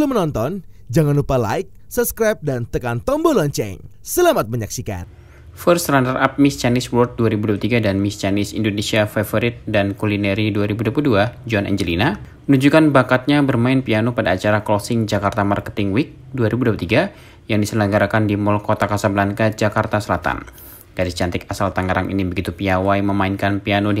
Sebelum menonton, jangan lupa like, subscribe, dan tekan tombol lonceng. Selamat menyaksikan. First runner-up Miss Chinese World 2023 dan Miss Chinese Indonesia Favorite dan Culinary 2022, John Angelina, menunjukkan bakatnya bermain piano pada acara closing Jakarta Marketing Week 2023 yang diselenggarakan di Mall Kota Kasablanka, Jakarta Selatan. Gadis cantik asal Tangerang ini begitu piawai memainkan piano di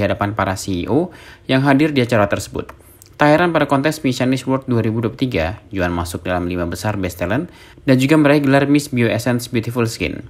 hadapan para CEO yang hadir di acara tersebut. Tak heran pada kontes Miss Chinese World 2023, Joan masuk dalam lima besar Best Talent dan juga meraih gelar Miss Bio Essence Beautiful Skin.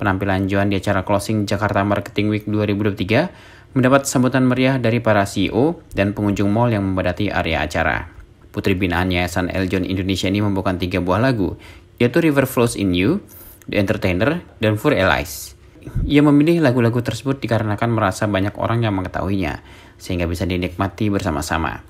Penampilan Joan di acara closing Jakarta Marketing Week 2023 mendapat sambutan meriah dari para CEO dan pengunjung mall yang membadati area acara. Putri binaan Yayasan Eljon Indonesia ini membawakan tiga buah lagu, yaitu River Flows in You, The Entertainer, dan For Allies. Ia memilih lagu-lagu tersebut dikarenakan merasa banyak orang yang mengetahuinya, sehingga bisa dinikmati bersama-sama.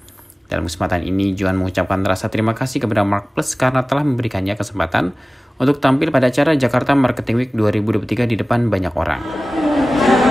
Dalam kesempatan ini, Joan mengucapkan rasa terima kasih kepada Mark Plus karena telah memberikannya kesempatan untuk tampil pada acara Jakarta Marketing Week 2023 di depan banyak orang.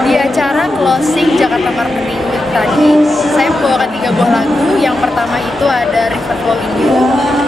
Di acara closing Jakarta Marketing Week tadi, saya membawakan tiga buah lagu. Yang pertama itu ada River Flow in You,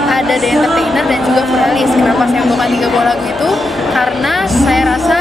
ada The Entertainer, dan juga Furalis. Kenapa saya membawakan tiga buah lagu itu? Karena saya rasa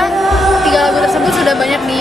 tiga lagu tersebut sudah banyak di,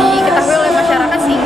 diketahui oleh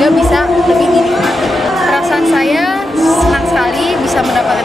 sehingga bisa lebih dinikmati. Perasaan saya senang sekali bisa mendapatkan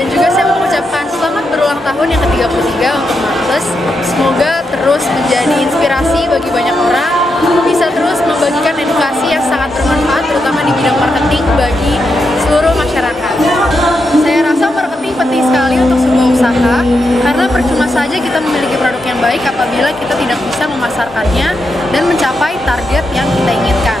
baik apabila kita tidak bisa memasarkannya dan mencapai target yang kita inginkan.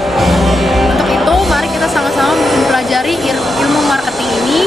Untuk itu, mari kita sama-sama mempelajari ilmu marketing ini,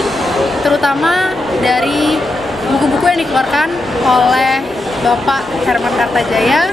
terutama dari buku-buku yang dikeluarkan oleh Bapak Herman Kartajaya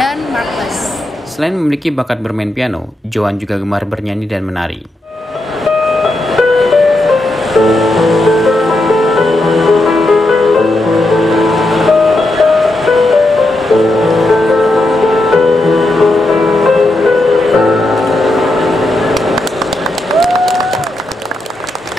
dan Marcus. Selain memiliki bakat bermain piano, Joan juga gemar bernyanyi dan menari.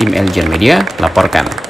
Tim Eljan Media laporkan.